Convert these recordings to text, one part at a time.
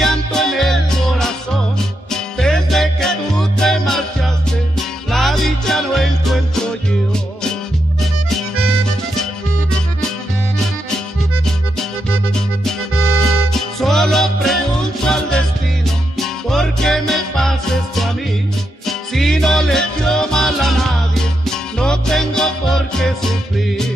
llanto en el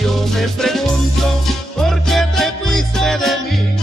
yo me pregunto por qué te fuiste de mí.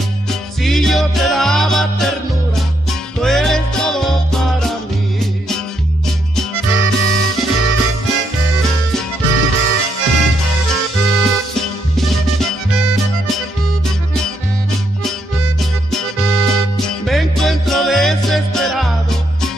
Si yo te daba ternura, tú eres todo para mí. Me encuentro desesperado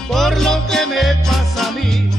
por lo que me pasa a mí,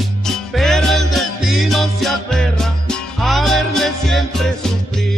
pero el destino se apega. suprir.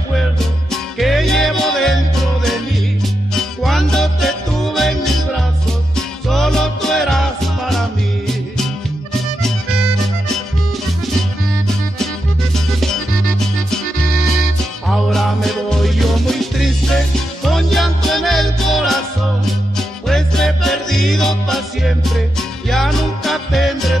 perdido para siempre, ya nunca tendré